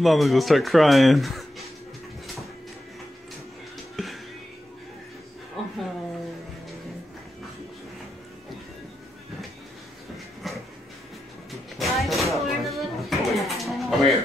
Mama's gonna start crying. I was born a little cat. Come here.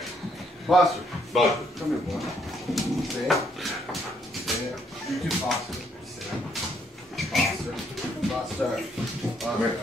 Buster. Buster. Come here, boy. Sit. Sit. You too, Buster. Sit. Buster. Buster. Come here.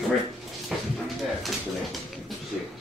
Come here. Yeah. Sit. Sit. Sit.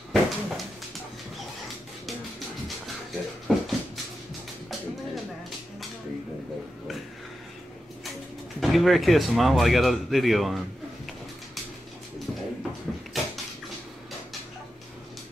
Give her a kiss, Mom, while I got a video on.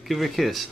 Give her a kiss.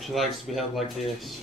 She likes to be held like this.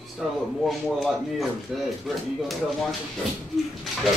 You start to look more and more like me every day. Brittany, you gonna tell Michael? Go.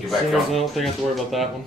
Get back soon I don't think I have to worry about that one.